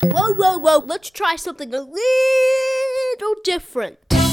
Whoa, whoa, whoa, let's try something a little different. Today!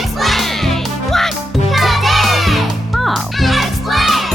Explain! What? Today! Oh, Explain!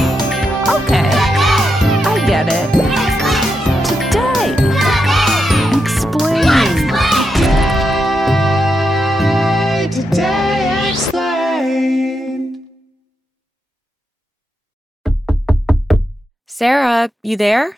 okay. Today! I get it. Explain! Today. Today! Explain. Today explained. Sarah, you there?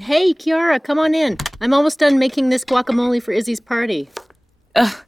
Hey, Kiara, come on in. I'm almost done making this guacamole for Izzy's party. Ugh.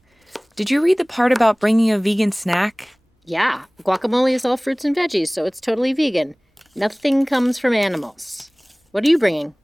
Did you read the part about bringing a vegan snack? Yeah, guacamole is all fruits and veggies, so it's totally vegan. Nothing comes from animals. What are you bringing?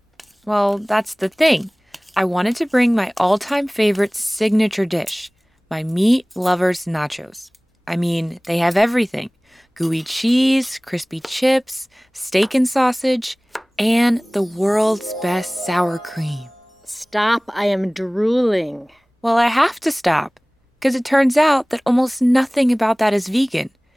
Well, that's the thing. I wanted to bring my all time favorite signature dish my meat lovers nachos. I mean, they have everything gooey cheese, crispy chips, steak and sausage, and the world's best sour cream. Stop, I am drooling. Well, I have to stop because it turns out that almost nothing about that is vegan.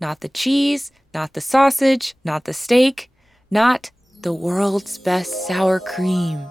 Not the cheese, not the sausage, not the steak, not the world's best sour cream.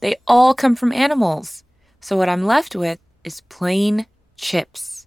They all come from animals. So what I'm left with is plain chips.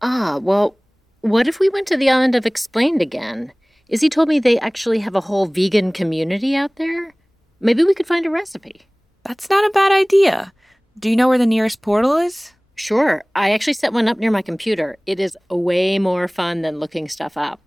Ah, well, what if we went to the island of Explained again? Izzy told me they actually have a whole vegan community out there. Maybe we could find a recipe. That's not a bad idea. Do you know where the nearest portal is? Sure, I actually set one up near my computer. It is way more fun than looking stuff up.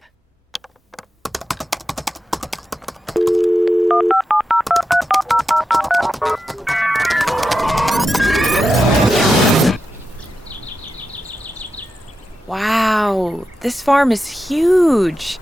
Wow, this farm is huge.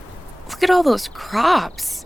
Look at all those crops.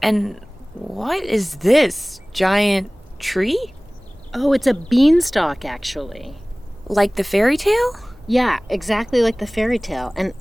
And what is this giant tree? Oh, it's a beanstalk, actually. Like the fairy tale? Yeah, exactly like the fairy tale. And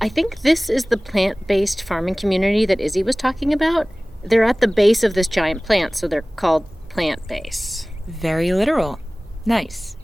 I think this is the plant based farming community that Izzy was talking about. They're at the base of this giant plant, so they're called plant base. Very literal. Nice.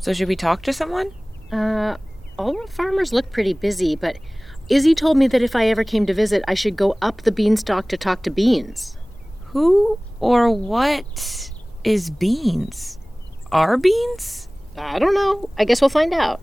So, should we talk to someone? Uh, all the farmers look pretty busy, but Izzy told me that if I ever came to visit, I should go up the beanstalk to talk to Beans. Who or what is Beans? Are Beans? I don't know. I guess we'll find out.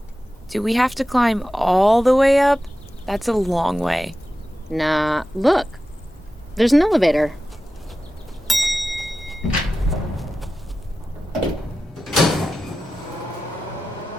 Do we have to climb all the way up? That's a long way. Nah, look. There's an elevator.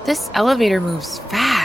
This elevator moves fast.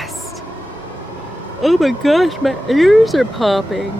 Oh my gosh, my ears are popping.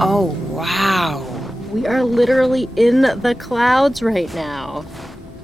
Oh, wow. We are literally in the clouds right now.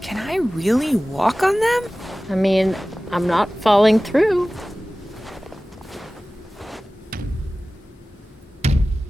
Can I really walk on them? I mean, I'm not falling through.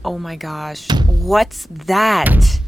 Oh my gosh. What's that?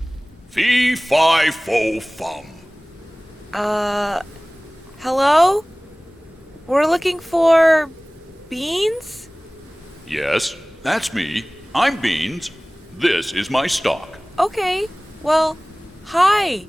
Fee fi fo fum. Uh, hello? We're looking for beans? Yes, that's me. I'm Beans. This is my stock. Okay. Well, hi.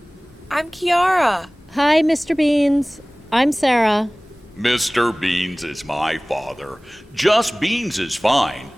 I'm Kiara. Hi, Mr. Beans. I'm Sarah. Mr. Beans is my father. Just Beans is fine.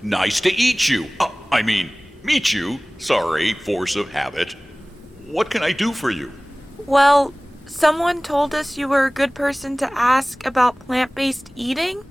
Nice to eat you. Uh, I mean, meet you. Sorry, force of habit. What can I do for you? Well, someone told us you were a good person to ask about plant based eating.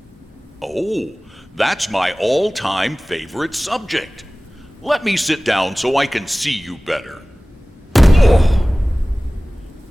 Oh, that's my all time favorite subject. Let me sit down so I can see you better. Oh.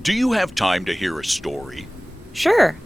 Do you have time to hear a story? Sure.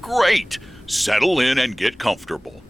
Great! Settle in and get comfortable.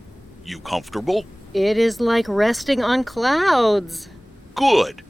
You comfortable? It is like resting on clouds. Good.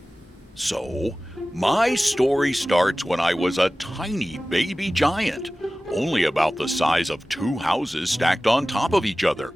So, my story starts when I was a tiny baby giant, only about the size of two houses stacked on top of each other.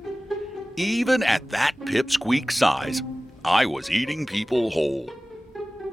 Even at that pipsqueak size, I was eating people whole.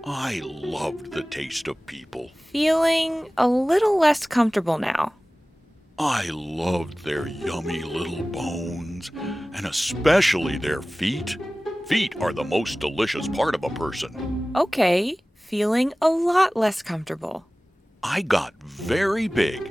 I loved the taste of people. Feeling a little less comfortable now. I loved their yummy little bones, and especially their feet. Feet are the most delicious part of a person. Okay, feeling a lot less comfortable. I got very big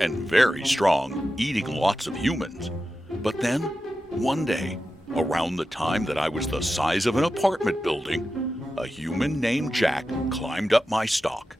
and very strong eating lots of humans. But then, one day, Around the time that I was the size of an apartment building, a human named Jack climbed up my stalk.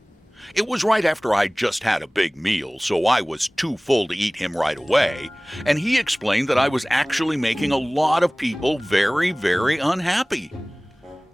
It was right after I'd just had a big meal, so I was too full to eat him right away, and he explained that I was actually making a lot of people very, very unhappy.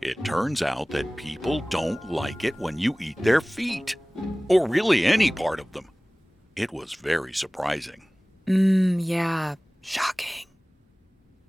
It turns out that people don't like it when you eat their feet, or really any part of them. It was very surprising. Mm, yeah. Shocking.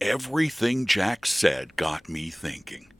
Everything Jack said got me thinking.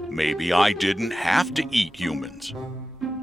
Maybe I didn't have to eat humans.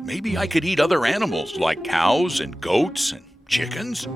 Maybe I could eat other animals like cows and goats and chickens.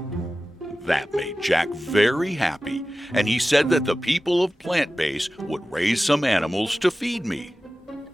That made Jack very happy, and he said that the people of Plant Base would raise some animals to feed me.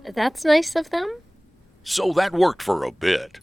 That's nice of them. So that worked for a bit.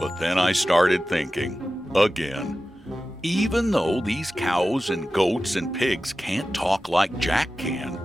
But then I started thinking, again, even though these cows and goats and pigs can't talk like Jack can,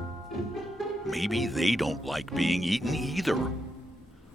maybe they don't like being eaten either.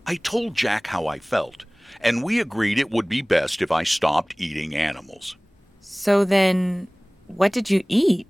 I told Jack how I felt, and we agreed it would be best if I stopped eating animals. So then, what did you eat?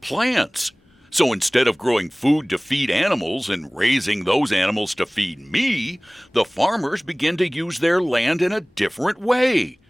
Plants. So instead of growing food to feed animals and raising those animals to feed me, the farmers began to use their land in a different way.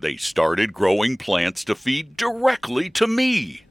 They started growing plants to feed directly to me.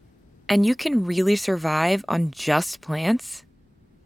And you can really survive on just plants?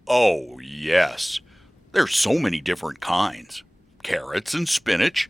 Oh, yes. There's so many different kinds carrots and spinach,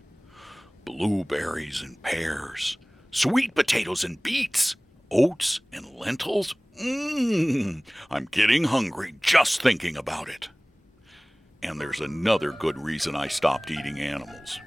blueberries and pears, sweet potatoes and beets, oats and lentils. Mmm, I'm getting hungry just thinking about it. And there's another good reason I stopped eating animals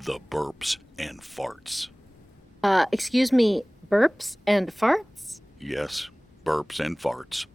the burps and farts. Uh, excuse me, burps and farts? Yes, burps and farts.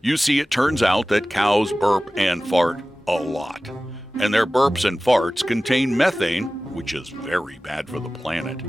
You see, it turns out that cows burp and fart a lot. And their burps and farts contain methane, which is very bad for the planet.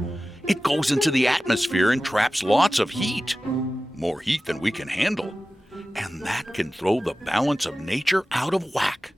It goes into the atmosphere and traps lots of heat. More heat than we can handle. And that can throw the balance of nature out of whack.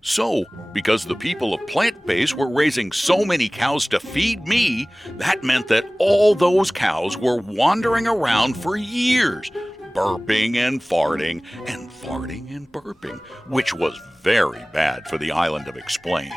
So, because the people of Plant Base were raising so many cows to feed me, that meant that all those cows were wandering around for years, burping and farting, and farting and burping, which was very bad for the island of Explained.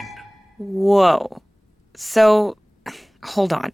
Whoa. So, hold on.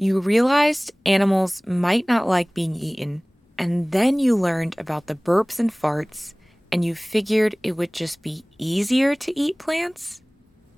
You realized animals might not like being eaten, and then you learned about the burps and farts, and you figured it would just be easier to eat plants?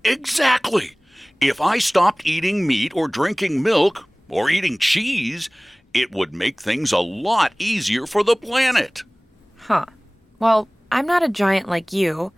Exactly! If I stopped eating meat or drinking milk or eating cheese, it would make things a lot easier for the planet. Huh. Well, I'm not a giant like you,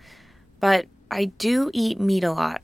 but I do eat meat a lot,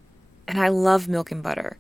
and I love milk and butter.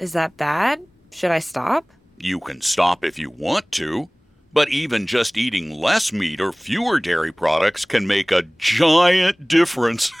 Is that bad? Should I stop? You can stop if you want to, but even just eating less meat or fewer dairy products can make a giant difference.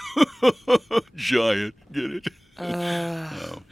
giant, get it? Oh.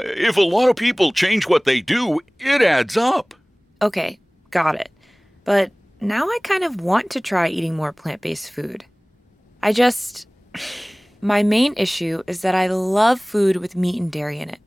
If a lot of people change what they do, it adds up. Okay, got it. But now I kind of want to try eating more plant based food. I just. My main issue is that I love food with meat and dairy in it.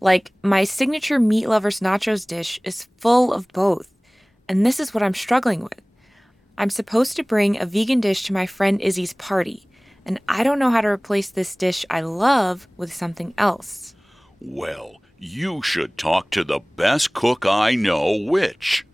Like, my signature meat lovers nachos dish is full of both. And this is what I'm struggling with. I'm supposed to bring a vegan dish to my friend Izzy's party, and I don't know how to replace this dish I love with something else. Well, you should talk to the best cook I know, which.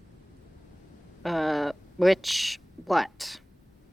Uh, which what?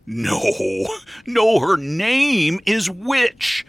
No, no, her name is Witch.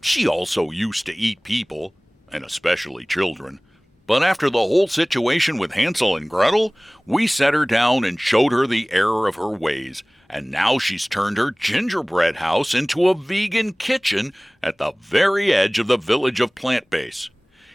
She also used to eat people, and especially children. But after the whole situation with Hansel and Gretel, we set her down and showed her the error of her ways, and now she's turned her gingerbread house into a vegan kitchen at the very edge of the village of Plant Base.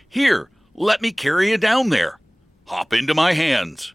Here, let me carry you down there. Hop into my hands.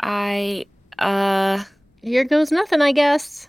I, uh. Here goes nothing, I guess.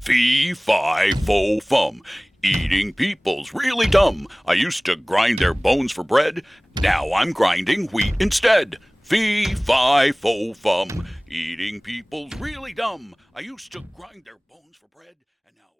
Fee, fi, fo, fum. Eating people's really dumb. I used to grind their bones for bread. Now I'm grinding wheat instead. Fee, fi, fo, fum. Eating people's really dumb. I used to grind their bones for bread, and now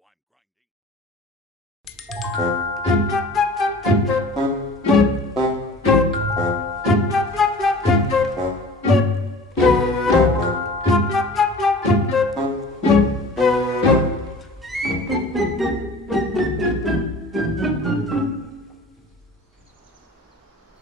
I'm grinding.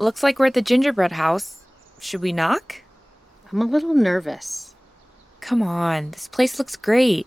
Looks like we're at the gingerbread house. Should we knock? I'm a little nervous. Come on, this place looks great.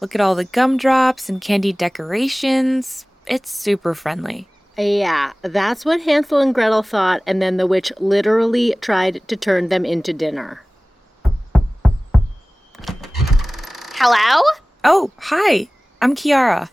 Look at all the gumdrops and candy decorations. It's super friendly. Yeah, that's what Hansel and Gretel thought, and then the witch literally tried to turn them into dinner. Hello? Oh, hi. I'm Kiara.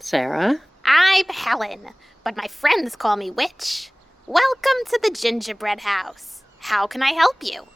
Sarah? I'm Helen, but my friends call me Witch. Welcome to the gingerbread house. How can I help you?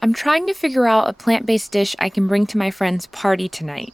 I'm trying to figure out a plant based dish I can bring to my friend's party tonight.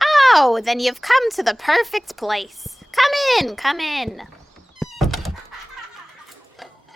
Oh, then you've come to the perfect place. Come in, come in.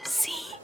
See,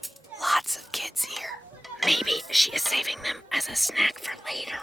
lots of kids here. Maybe she is saving them as a snack for later.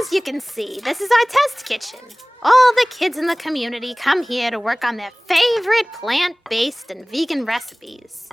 As you can see, this is our test kitchen. All the kids in the community come here to work on their favorite plant based and vegan recipes.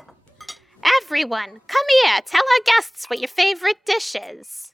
Everyone, come here. Tell our guests what your favorite dish is.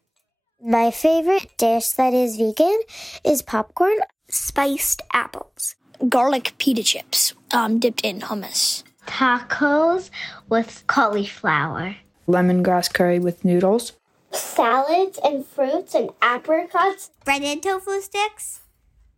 My favorite dish that is vegan is popcorn, spiced apples, Garlic pita chips, um, dipped in hummus. tacos with cauliflower, lemongrass curry with noodles, salads and fruits and apricots, breaded tofu sticks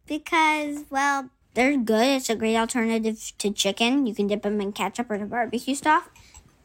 because, well, they're good. It's a great alternative to chicken. You can dip them in ketchup or the barbecue stuff.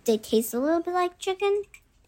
They taste a little bit like chicken,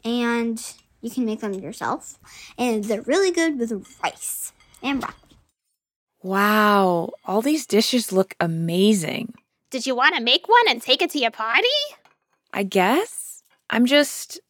and you can make them yourself. And they're really good with rice and broccoli. Wow, all these dishes look amazing. Did you want to make one and take it to your party? I guess. I'm just.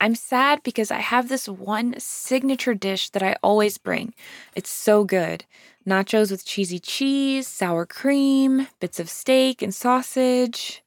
I'm sad because I have this one signature dish that I always bring. It's so good. Nachos with cheesy cheese, sour cream, bits of steak and sausage.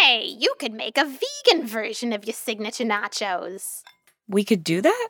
Hey, you could make a vegan version of your signature nachos. We could do that?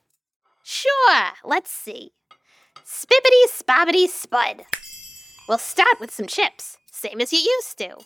Sure, let's see. Spibbity spobbity spud. We'll start with some chips, same as you used to.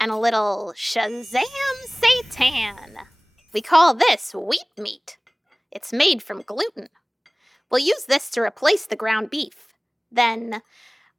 And a little Shazam seitan. We call this wheat meat. It's made from gluten. We'll use this to replace the ground beef. Then,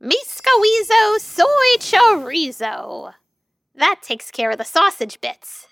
Miscowezo soy chorizo. That takes care of the sausage bits.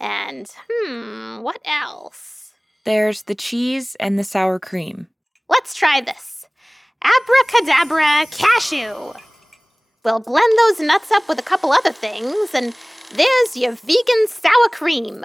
And, hmm, what else? There's the cheese and the sour cream. Let's try this. Abracadabra cashew. We'll blend those nuts up with a couple other things, and there's your vegan sour cream.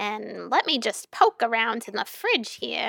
And let me just poke around in the fridge here.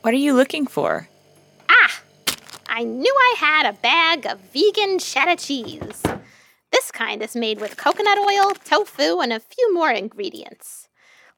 What are you looking for? Ah! I knew I had a bag of vegan cheddar cheese. This kind is made with coconut oil, tofu, and a few more ingredients.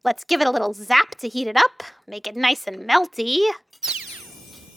Let's give it a little zap to heat it up, make it nice and melty.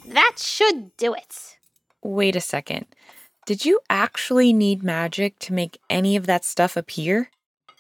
That should do it. Wait a second. Did you actually need magic to make any of that stuff appear?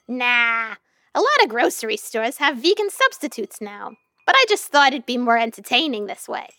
Nah, a lot of grocery stores have vegan substitutes now, but I just thought it'd be more entertaining this way.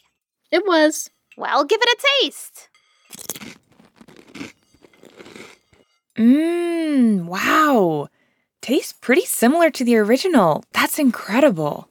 It was. Well, give it a taste. Mmm, wow. Tastes pretty similar to the original. That's incredible.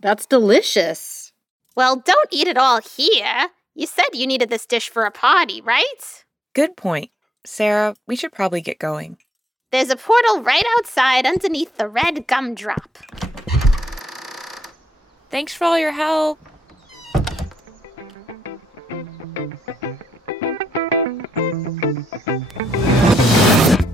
That's delicious. Well, don't eat it all here. You said you needed this dish for a party, right? Good point. Sarah, we should probably get going. There's a portal right outside underneath the red gumdrop. Thanks for all your help.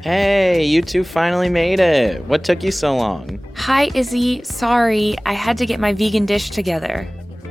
Hey, you two finally made it. What took you so long? Hi, Izzy. Sorry, I had to get my vegan dish together.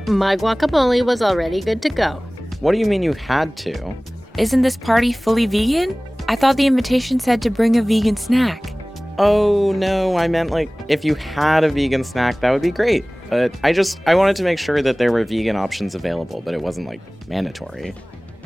My guacamole was already good to go. What do you mean you had to? Isn't this party fully vegan? I thought the invitation said to bring a vegan snack. Oh, no, I meant like if you had a vegan snack, that would be great. But I just I wanted to make sure that there were vegan options available, but it wasn't like mandatory.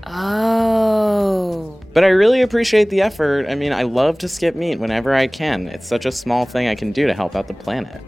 Oh. But I really appreciate the effort. I mean, I love to skip meat whenever I can. It's such a small thing I can do to help out the planet.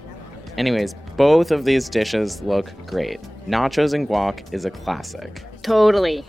Anyways, both of these dishes look great. Nachos and guac is a classic. Totally.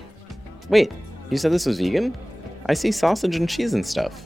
Wait, you said this was vegan? I see sausage and cheese and stuff.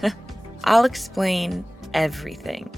I'll explain everything.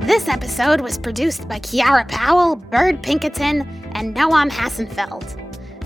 This episode episode was produced by Kiara Powell, Bird Pinkerton, and Noam Hassenfeld.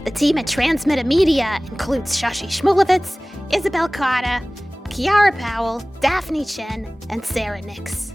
The team at Transmitter Media includes Shashi Shmulevitz, Isabel Carter, Kiara Powell, Daphne Chen, and Sarah Nix.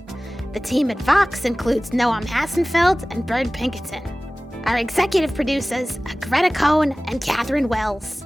The team at Vox includes Noam Hassenfeld and Bird Pinkerton. Our executive producers are Greta Cohn and Catherine Wells.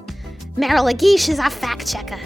Meryl Agish is our fact checker.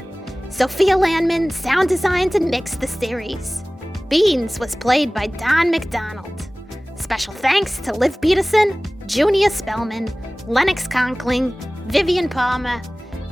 Sophia Landman sound designed and mixed the series. Beans was played by Don McDonald. Special thanks to Liv Peterson, Junia Spellman, Lennox Conkling, Vivian Palmer,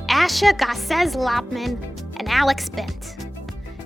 Asha Garces Lopman, and Alex Bent.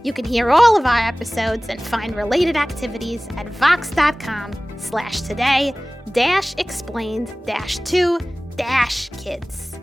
You can hear all of our episodes and find related activities at vox.com slash today dash explained dash two dash kids.